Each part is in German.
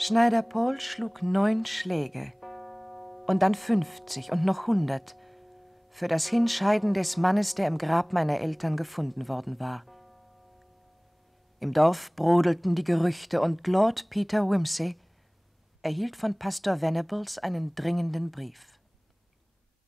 Schneider Paul schlug neun Schläge und dann fünfzig und noch hundert für das Hinscheiden des Mannes, der im Grab meiner Eltern gefunden worden war. Im Dorf brodelten die Gerüchte und Lord Peter Wimsey erhielt von Pastor Venables einen dringenden Brief.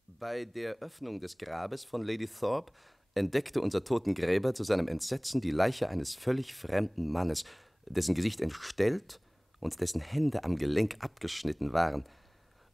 Bei der Öffnung des Grabes von Lady Thorpe entdeckte unser Totengräber zu seinem Entsetzen die Leiche eines völlig fremden Mannes, dessen Gesicht entstellt und dessen Hände am Gelenk abgeschnitten waren.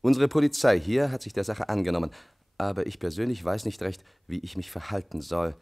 Unsere Polizei hier hat sich der Sache angenommen, aber ich persönlich weiß nicht recht, wie ich mich verhalten soll.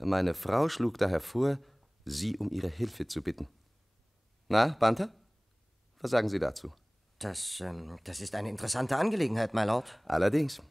Meine Frau schlug daher vor, Sie um Ihre Hilfe zu bitten. Na, Banter? Was sagen Sie dazu? Das, ähm, das ist eine interessante Angelegenheit, my Lord. Allerdings.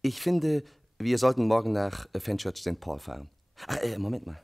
Ich finde, wir sollten morgen nach Fenchurch St. Paul fahren. Ach, äh, Moment mal.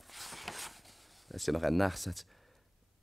Da ist ja noch ein Nachsatz.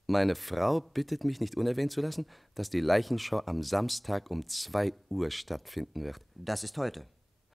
Meine Frau bittet mich nicht unerwähnt zu lassen, dass die Leichenschau am Samstag um 2 Uhr stattfinden wird. Das ist heute.